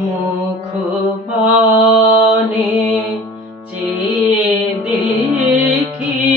মুখ পানে যে দেখি।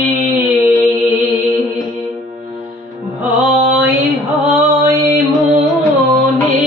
ভয় হয় মনে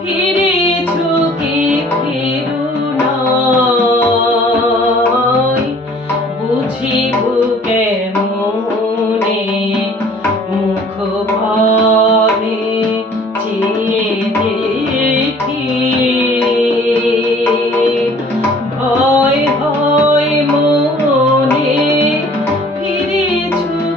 ফিরে ঝুঁকি ফিরুনা বুঝিব কেমন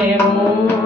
நேரமும்